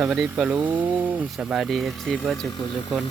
สวัสดีปะลุงสบายดีเอฟซีเบิร์ดจุกุทุคน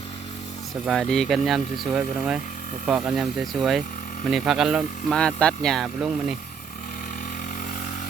สบายดีกันยำสวยๆปะลุงไว้พอกันยำสวยๆมันนี่พากันลงมาตัดหญ้าปะลุงมันนี่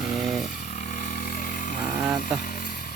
นี่มาต่อ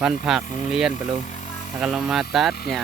วันผักโรงเรียนปะลุงพากันลงมาตัดหญ้า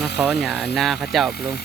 มาขอหญ้าหน้าเขาเจ้าปลุง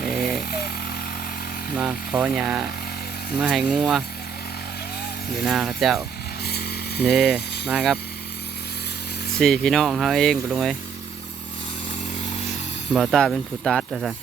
นี่มาขอหญ้าเมื่อให้งัวอยู่หน้าเขาเจ้า นี่มาครับสี่พี่น้องเขาเองไปลงไว้บ่าวตาเป็นผู้ตัดอะสัน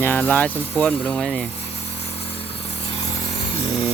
หญ้าลายสมควรไปลงไว้นี่นี่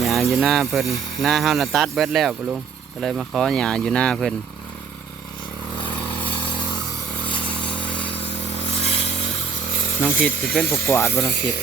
หญ้าอยู่หน้าเพิ่นหน้าเฮาน่ะตัดเบิดแล้วไปลงก็เลยมาขอหญ้าอยู่หน้าเพิ่น น้องคิดจะเป็นผู้กวาดบนน้องคิด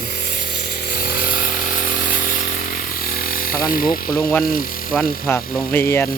พากันบุกลงวันวันผักโรงเรียน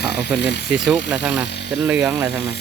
เอาเพิ่นเป็นสีสุกแล้วทั้งนั้นเป็นเหลืองแล้วทั้งนั้น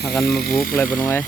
พากันมาบุกเลยบนไว้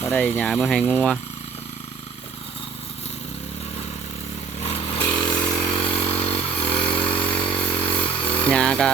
ก็ได้หยาเมาให้งัว หญ้าก็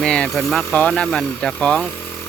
แม่เพิ่นมาขอน้ำมันจะคล้อง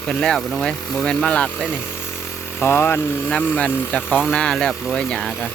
เพิ่นแล้วบ่ต้องไว้โมเมนต์มาหลักได้นี่ขอน้ำมันจะคล้องหน้าแล้วรวยหญ้าก็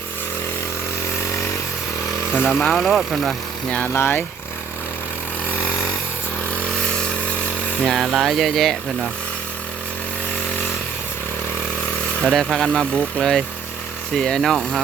เพิ่นว่าเอาโลดเพิ่นว่าหญ้าลายหญ้าลายเยอะแยะเพิ่นว่าเราได้พากันมาบุกเลยสี่ไอ้น้องเฮา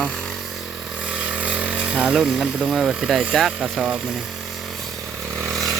หารุ่นกันไปดูไว้ว่าสิได้จักกระสอบมันนี่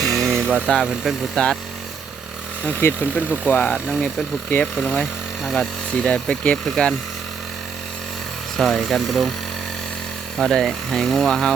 นี่บอตาเพิ่นเป็นผู้ตัดน้องคิดเพิ่นเป็นผู้กวาดน้องนี่เป็นผู้เก็บไปลงไว้แล้วก็สีได้ไปเก็บด้วยกันซอยกันไปลงพอได้ให้งัวเฮา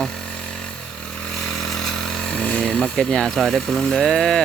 นี่มาเก็บหญ้าซอยได้ไปลงเด้อ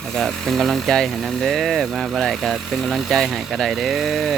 แล้วก็เป็นกำลังใจให้นำเด้อมาบ่ได้ก็เป็นกำลังใจให้ก็ได้เด้อ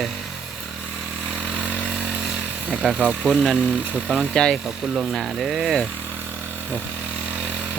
แล้วก็ขอบคุณนั่นทุกกำลังใจขอบคุณลวงหน้าเด้อ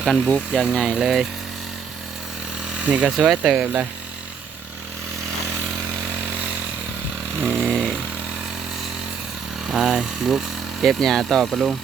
กันบุกอย่างใหญ่เลย นี่ก็สวยเติบเลยนี่ไปบุกเก็บหญ้าต่อปะลุง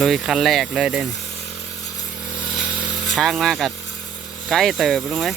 ลุยคันแรกเลยเด่นทางมากกับใกล้เติบปลุงไหม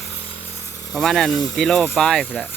ประมาณนั้นกิโลปลายแหละ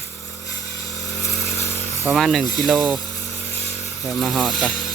ประมาณหนึ่งกิโลเดี๋ยวมาหอดกัน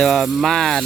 แต่ว่าม่าน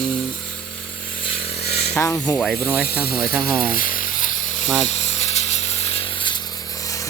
ทางหวยบนไว้ทางหวยทางหองมา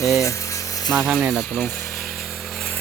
เอมาทางนี้แหละปะลุง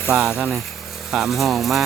ป่าทางนี้ขามห้องมา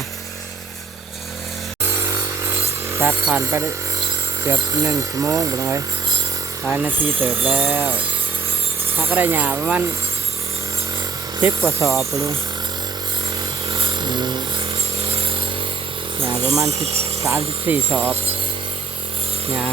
จักผ่านไปเกือบหนึ่งชั่วโมงปะลุงไว้หลายนาทีเติบแล้วถ้าก็ได้หยาประมาณสิบกว่าสอบปะลุงอืม หยาประมาณสิบสามสิบสี่สอบหยา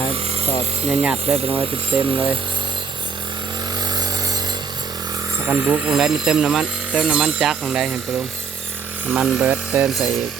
สอบหยาดๆเลยเป็นร้อยเต็มเลยกันบุกตรงไหนมีเติมน้ำมันเติมน้ำมันจักตรงไหนเห็นปะลุงน้ำมันเบิร์ดเติมใส่อีก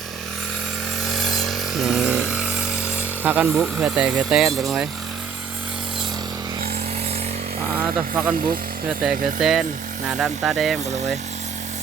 นี่พากันบุกเพื่อแต่เพื่อแตนไปลงไว้อ่าต้องพากันบุกเพื่อแต่เพื่อแตนหน้าดำตาแดงไปลงไว้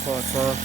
โคตรโคตร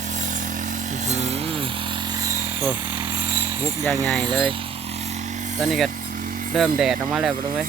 อื้อหือโอ้ บุกยางใหญ่เลย ตอนนี้ก็เริ่มแดดออกมาแล้วปะลุงเนี่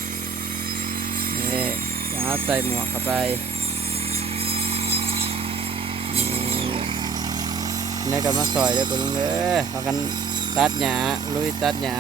อย่างเอาใส่หมวกเข้าไปนี่ก็มาซอยเลยไปลุงเด้อพากันตัดหญ้าลุยตัดหญ้า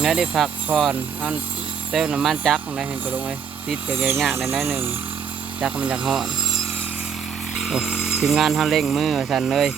ไงได้พักผ่อนเอาเติมน้ำมันจักรอะไรเห็นปลุงเว้ยติดจะแง่ายๆหน่อยหนึ่งจักรมันจะหอนโอ้ทีมงานเขาเร่งมือสั่นเลย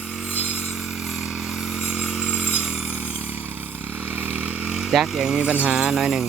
จักยังมีปัญหาหน่อยหนึ่ง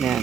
เนี่ย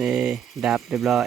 นี่ดับเรียบร้อย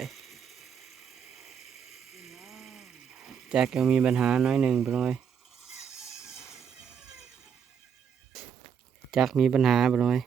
จักยังมีปัญหาน้อยหนึ่งไปเลยจักมีปัญหาบ่น้อย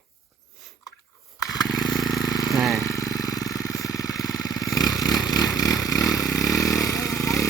น่า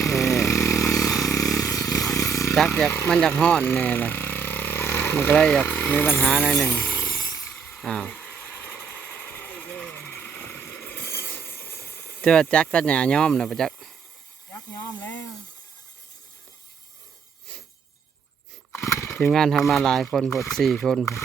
เออ จักอยากมันอยากห้อนแน่เลยมันก็เลยอยากมีปัญหาหน่อยหนึ่งอ้าวเจอจักตัดหญ้าย้อมนะปะจักยักยอมแล้วทีมงานทำมาหลายคนพดสี่คนพู้น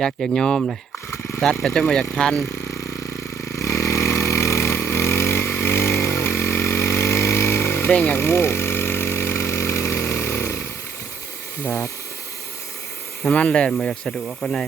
จักอยากย้อมเลยตัดก็จะมาอยากทันเด้งอยากวูบแบบ น้ำมันแลนมาอยากสะดวกก็ใน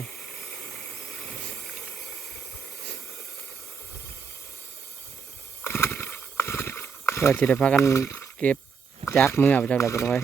ก็จะได้พากันเก็บจักมือไปจากไหนไปเลย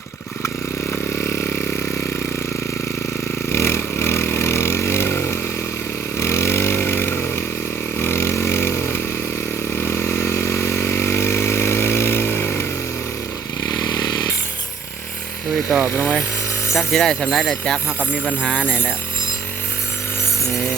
ลุยต่อไปลงไป จักสิได้สำได้แต่จักเขากับมีปัญหาเนี่ยแหล้วนี่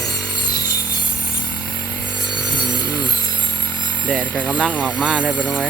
อืมแดดก็กำลังออกมาเลยไปลงไป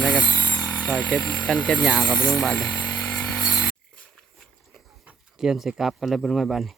แล้วก็ต่อยเก็บกันเก็บหยากับไปลงบ้านเลยเกียนสิกลับกันเลยไปลงไปบ้านนี่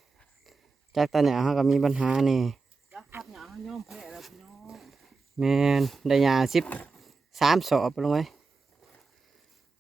จักตาหยาเขากับมีปัญหานี่ยักทับหยางยอมแพ้แล้วพี่น้องแมนได้หยาสิบสามสอบไปลงไป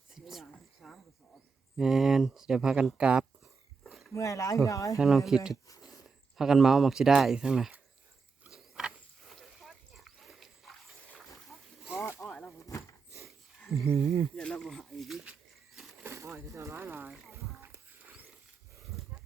เสียหยางสามกระสอบ แมนเดี๋ยวพากันกลับเมื่อยหลายโอ้ร้อยทั้งลองคิดพากันเมาส์มักสิได้อีกทั้งนั้นอ้อยอ้อยแล้วผมอื้อหืออย่าระบายดิอ้อยจะจะร้ายหลาย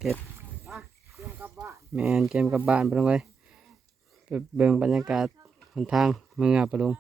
เก็บไปเตรียมกลับบ้านแมนเกมกลับบ้านไปลงไปไปเบิ่งบรรยากาศหนทางเมืองปะลุง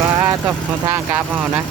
ก็ตกหนทางกลับเอานะ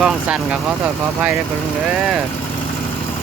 กล้องสั่นกับเขอโทษขออภัยได้ปะลุงเด้อ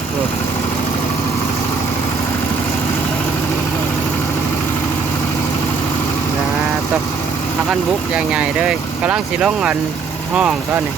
โอ้นะตกพากันบุกอย่างใหญ่เลยกำลังสิลงเงินห้องตอนนี้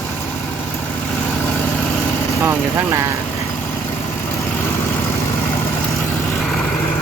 ห้องอยู่ข้างหน้า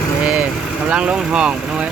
เอ้กำลังลงห้องไปหน่อย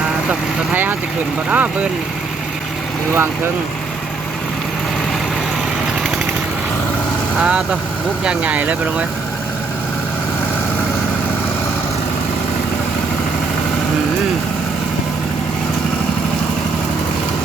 อ่า ตกตะไทยเขาจะขึ้นบนอ้อเบิ้นอยู่วางเทิงอ่าตกบุกย่างใหญ่เลยไปลงไว้อืม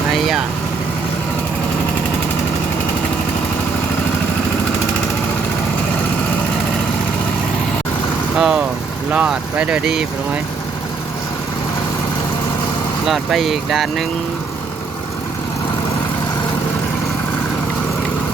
ไอ้ยะโอ้รอดไปโดยดีไปลงไหมรอดไปอีกด้านหนึ่ง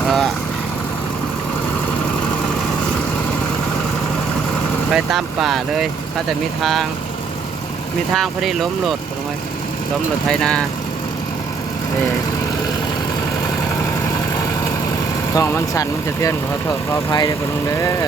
เออไปตามป่าเลยถ้าแต่มีทาง มีทางพอดีล้มรถไปลงไหมล้มรถไทยนาเออกล้องมันสั่นมันจะเตือนขอโทษขออภัยเด้อไปลงเด้อ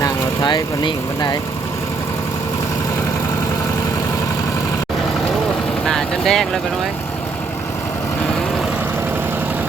นั่งรถไฟบนนี้บนใดโอ้หน้าจน แดงเลยไปน่อยอืม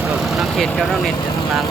จบน้องเขตกับน้องเน็ตจะทางหลัง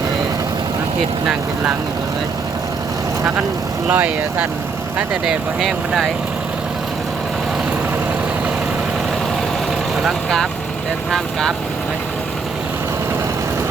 เอ้น้องเขตนั่งเป็นหลังอยู่เลยถ้ากันลอยอะท่านถ้าจะแดดพอแห้งบนใดกำลังกราฟเดินทางกราฟ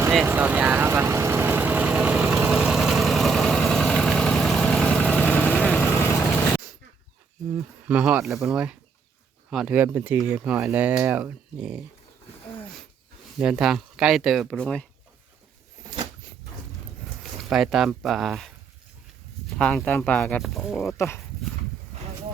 เนี่ยสอบยาครับ มาหอดแล้วเป็นไว้หอดเทือนเป็นทีเรียบร้อยแล้วนี่เดินทางใกล้เติบเป็นไว้ไปตามป่า ทางตามป่ากันโอ้ตัว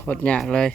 หดยากเลย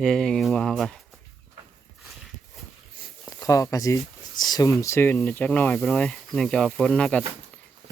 เองว่าเขากันข้อกระสิซุ่มซื่นจักหน่อยเป็นไว้เนื่งจากฝนถ้ากัด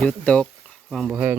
ยุดตกวางบ่เฮง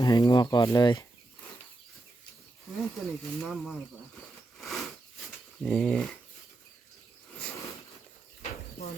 ให้งัวก่อนเลยนี่ตัวนี้เป็นน้ำมากกว่านี่วัน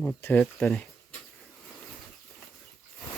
งดเถิกตัวนี้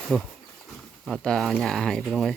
โอ้เอาตาเอาหญ้าให้ไปลงไว้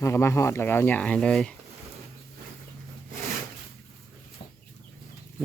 มันก็มาหอดแล้วก็เอาหญ้าให้เลย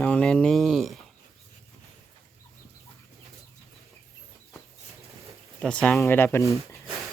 น้องเนนนี่ตาสร้างเวลาเพิ่น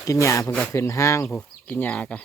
กินหญ้าเพิ่นก็ขึ้นห้างผู้กินหญ้ากะ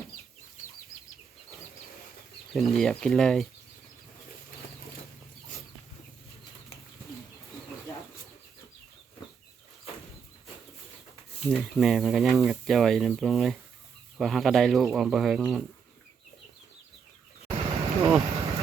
ขึ้นเหยียบกินเลยนี่แม่มันก็ยังอยากจ่อยนั่นตรงเลยพอฮักก็ได้ลูกวางประเฮิงโอ้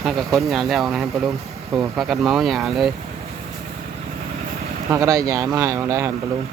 ฮักก็ค้นงานแล้วนะครับปลุง โอ้พักกันเมาหยาเลยฮักก็ได้หยามาให้วางได้หันปลุง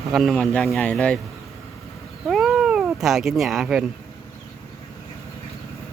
พักกันมันยางใหญ่เลยถ่ายกินหยาเพิ่น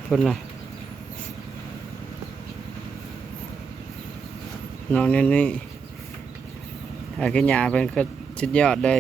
เพิ่นน่ะนองนี่นี่หาขึ้นหยาเพิ่นก็สุดยอดเลย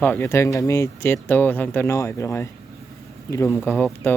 ขอกอยู่เทิงก็มีเจ็ดโตทั้งตัวน้อยไปลงไปอยูหลุมก็หกโต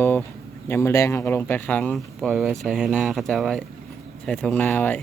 ยามมือแรงเขาก็ลงไปครั้งปล่อยไว้ใส่ให้หนาเขาจะไว้ใส่ทงนาไว้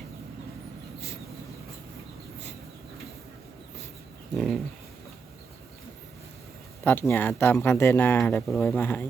ตัดหญ้าตามคันเทนาอะไรไปเลยมาใหาย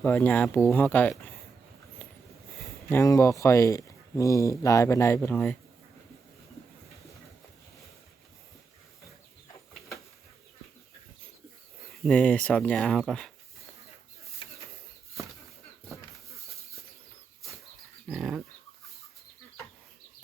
พอหญ้าปูเขาก็ยังบ่ค่อยมีหลายปานใดเป็นไง นี่สอบยาเขาก็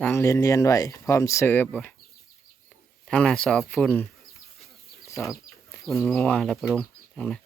ตั้งเรียนเรียนไว้พร้อมเสิร์ฟทั้งนั้นสอบฝุ่นสอบฝุ่นงัวแล้วปะลุงทั้งนั้น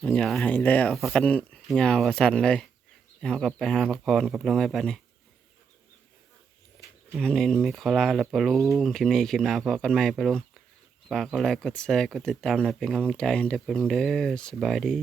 มันอย่าให้แล้วพักกันยาวสันเลยแล้วเราก็ไปหาพักผ่อนกับลงไว้ปานี่ อันนี้มีขอลาแล้วปะลุงคลิปนี้คลิปหน้าพอกันใหม่ปะลุงฝากกดไลค์กดแชร์กดติดตามและเป็นกำลังใจให้เด็กปะลุงเด้อสบายดี